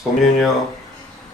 wspomnienie o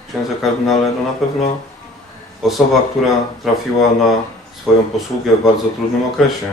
księdze kardynale, no na pewno osoba, która trafiła na swoją posługę w bardzo trudnym okresie,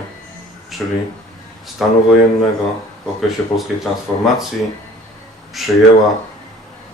czyli stanu wojennego, w okresie polskiej transformacji, przyjęła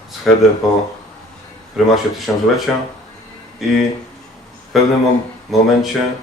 schedę po prymasie tysiąclecia i w pewnym mom- momencie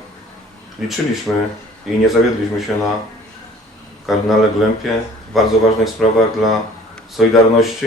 liczyliśmy i nie zawiedliśmy się na kardynale Glępie w bardzo ważnych sprawach dla Solidarności,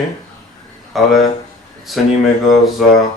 ale cenimy go za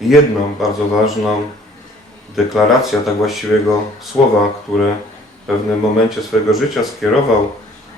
jedną bardzo ważną deklarację, a tak właściwego słowa, które w pewnym momencie swojego życia skierował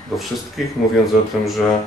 do wszystkich, mówiąc o tym, że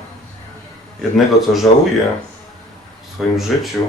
jednego co żałuje w swoim życiu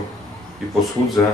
i posłudze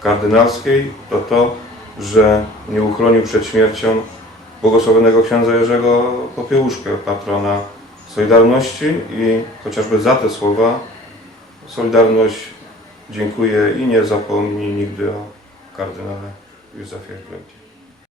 kardynalskiej, to to, że nie uchronił przed śmiercią błogosławionego księdza Jerzego Popiełuszkę, patrona Solidarności i chociażby za te słowa Solidarność dziękuję i nie zapomni nigdy o kardynale Józefie Glebie.